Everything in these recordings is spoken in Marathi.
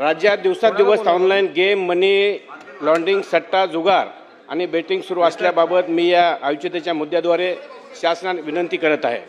राज्यात दिवसादिवस ऑनलाईन गेम मनी लॉन्ड्रिंग सट्टा जुगार आणि बेटिंग सुरू असल्याबाबत मी या आयुष्यतेच्या मुद्द्याद्वारे शासनाने विनंती करत आहे.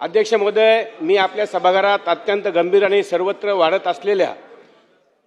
अध्यक्ष महोदय मी आपल्या सभागृहात अत्यंत गंभीर आणि सर्वत्र वाढत असलेल्या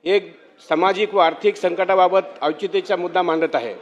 एक सामाजिक व आर्थिक संकटाबाबत औचित्याचा मुद्दा मांडत आहे.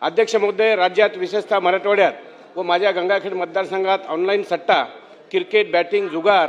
अध्यक्ष महोदय राज्यात विशेषतः मराठवाड्यात व माझ्या गंगाखेड मतदारसंघात ऑनलाईन सट्टा क्रिकेट बॅटिंग जुगार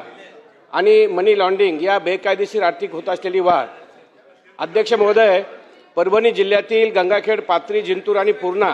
आणि मनी लॉन्ड्रिंग या बेकायदेशीर आर्थिक होत असलेली वाढ. अध्यक्ष महोदय परभणी जिल्ह्यातील गंगाखेड पात्री जिंतूर आणि पूर्णा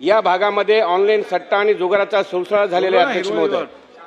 या भागामध्ये ऑनलाईन सट्टा आणि जुगाराचा सुळसुळा झालेला अध्यक्ष महोदय.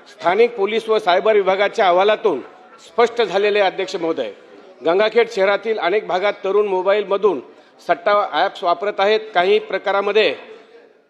स्थानिक पोलीस व सायबर विभागाच्या अहवालातून स्पष्ट झालेले अध्यक्ष महोदय. गंगाखेड शहरातील अनेक भागात तरुण मोबाईलमधून सट्टा ॲप्स वापरत आहेत. काही प्रकारामध्ये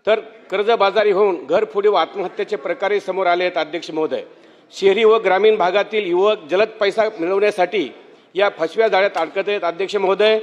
तर कर्जबाजारी होऊन घरफोडी व आत्महत्येचे प्रकारही समोर आले आहेत अध्यक्ष महोदय. शहरी व ग्रामीण भागातील युवक जलद पैसा मिळवण्यासाठी या फसव्या जाळ्यात अडकत आहेत. अध्यक्ष महोदय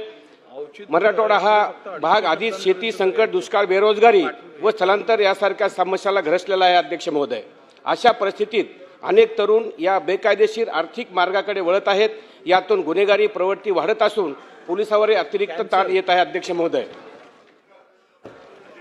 मराठवाडा हा भाग आधीच शेती संकट दुष्काळ बेरोजगारी व स्थलांतर यासारख्या समस्याला घरसलेला आहे अध्यक्ष महोदय. अशा परिस्थितीत अनेक तरुण या बेकायदेशीर आर्थिक मार्गाकडे वळत आहेत. यातून गुन्हेगारी प्रवृत्ती वाढत असून पोलिसावरही अतिरिक्त ताण येत आहे अध्यक्ष महोदय.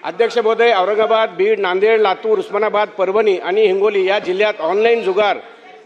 अध्यक्ष महोदय औरंगाबाद बीड नांदेड लातूर उस्मानाबाद परभणी आणि हिंगोली या जिल्ह्यात ऑनलाईन जुगार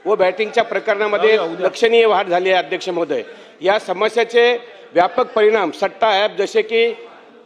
व बॅटिंगच्या प्रकरणामध्ये लक्षणीय वाढ झाली आहे अध्यक्ष महोदय. या समस्याचे व्यापक परिणाम सट्टा ॲप जसे की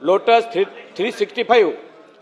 lotus three three sixty five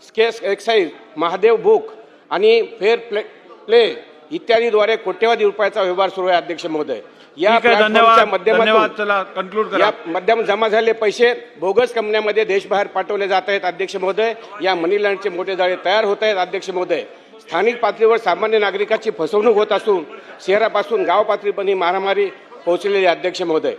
स्केस एक्साईज महादेव बुक आणि फेअर प्ले प्ले इत्यादीद्वारे कोट्यवधी रुपयाचा व्यवहार सुरू आहे अध्यक्ष महोदय. या प्लॅटफॉर्मच्या माध्यमातून या माध्यम जमा झालेले पैसे बोगस कंपन्यामध्ये देशबाहेर पाठवले जात आहेत अध्यक्ष महोदय. या मनी लँडचे मोठे जाळे तयार होत आहेत अध्यक्ष महोदय. स्थानिक पातळीवर सामान्य नागरिकाची फसवणूक होत असून शहरापासून गाव पातळीपर्यंत ही मारामारी पोहोचलेली अध्यक्ष महोदय.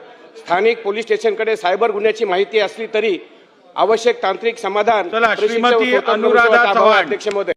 स्थानिक पोलीस स्टेशनकडे सायबर गुन्ह्याची माहिती असली तरी आवश्यक तांत्रिक समाधान. अध्यक्ष महोदय.